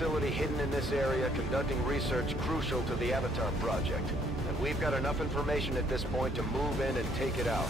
facility hidden in this area conducting research crucial to the Avatar project. And we've got enough information at this point to move in and take it out.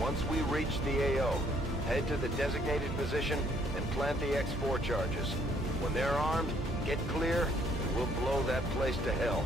Once we reach the AO, head to the designated position and plant the X4 charges. When they're armed, get clear, and we'll blow that place to hell.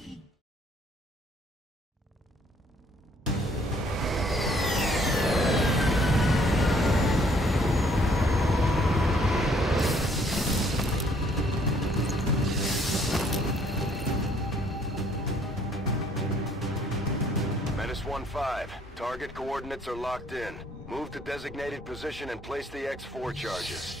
Menace 1-5. Target coordinates are locked in. Move to designated position and place the X4 charges.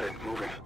Got it, moving.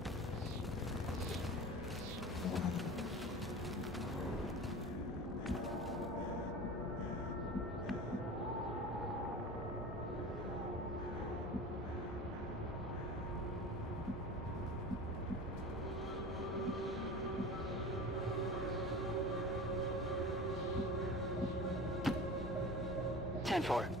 Ten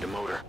To motor.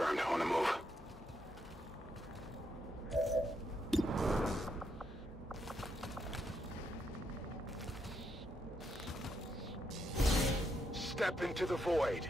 confirmed. Move. Step into the void.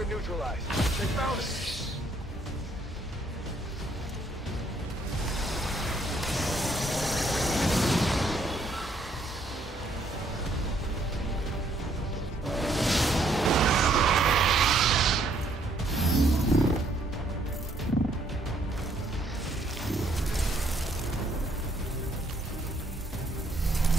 Target neutralized. They found it.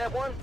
that one?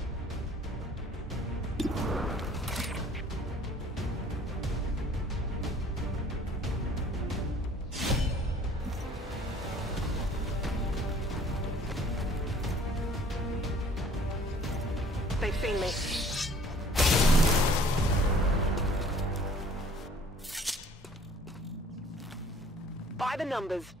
numbers.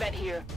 combat here.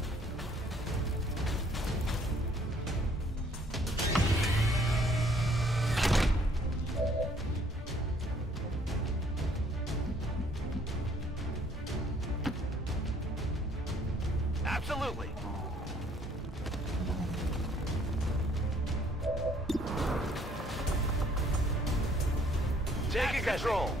Прихожу!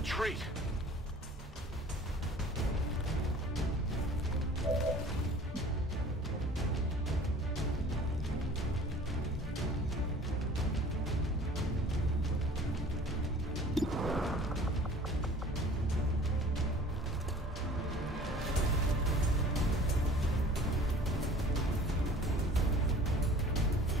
Retreat!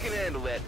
Can handle that.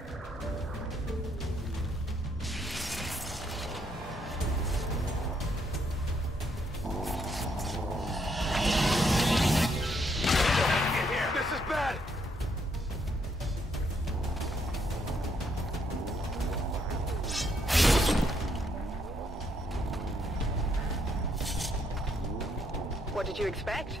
You expect?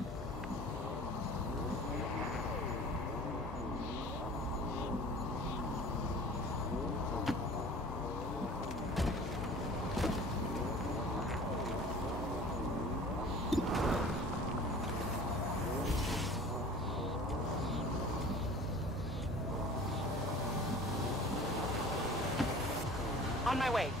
On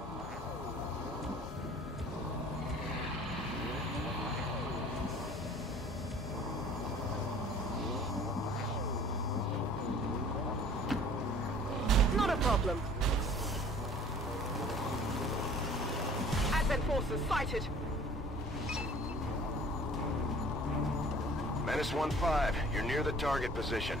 115. You're near the target position.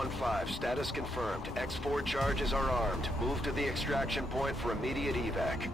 1-5, status confirmed. X4 charges are armed. Move to the extraction point for immediate evac.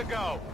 To go.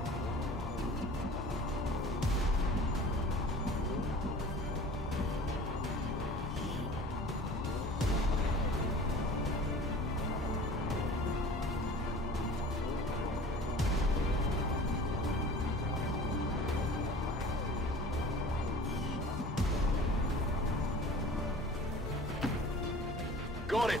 Got it.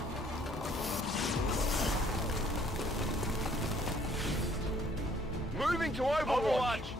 Moving to Overwatch. Overwatch.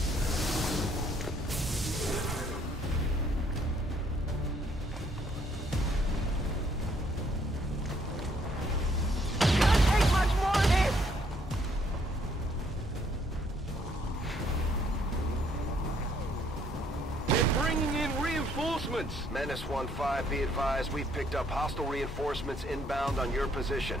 Reinforcements. Menace 1-5, be advised, we've picked up hostile reinforcements inbound on your position.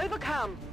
Overcome.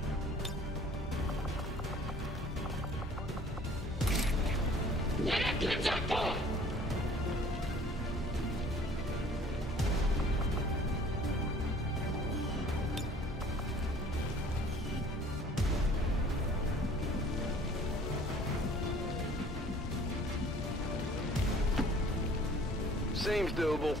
Seems doable.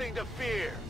Nothing to fear.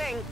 thing.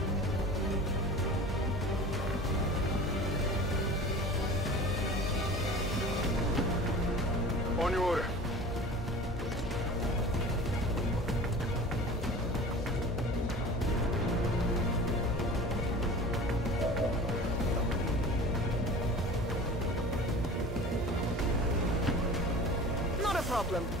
Problem.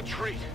Retreat.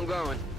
I'm going.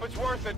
Hope it's worth it.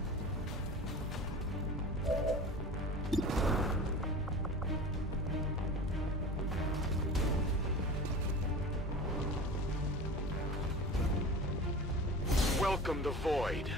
Welcome to Void.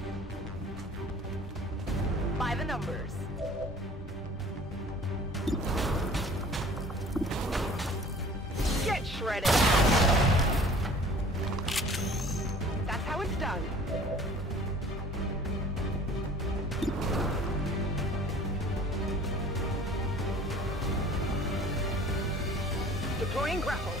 Deploying grapple.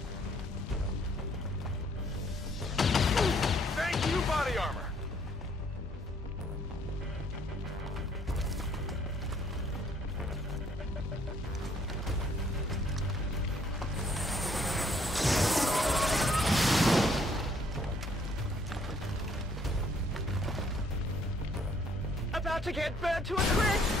to get back to a crick.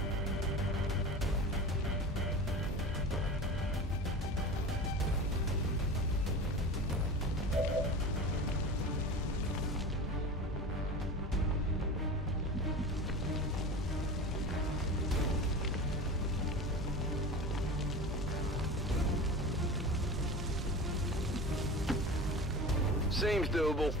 doable.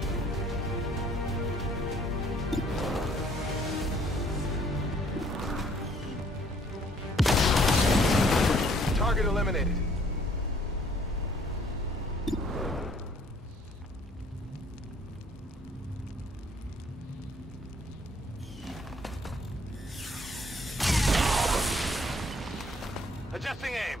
Adjusting aim.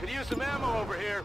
Could use some ammo over here.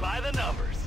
By the numbers.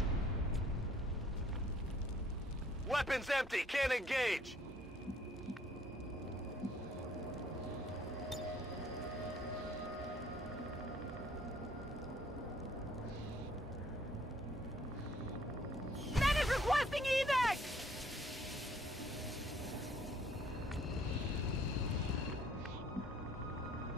Weapons empty, can't engage.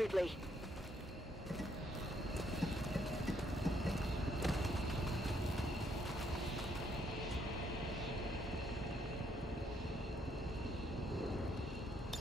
Absolutely.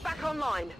Back online.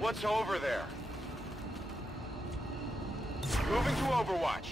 What's over there? Moving to Overwatch.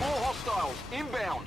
Hostiles, inbound.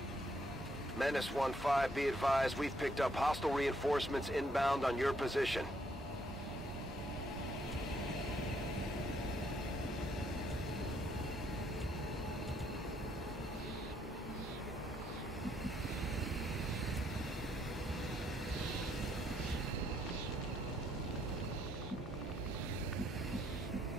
Menace 1-5, be advised, we've picked up hostile reinforcements inbound on your position.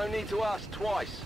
No need to ask twice.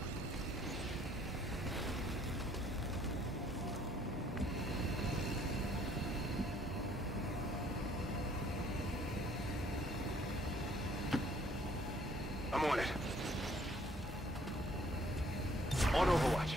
I'm on it. On Overwatch.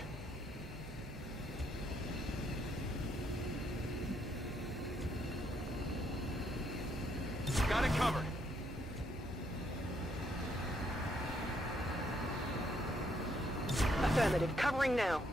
Got it covered. Now.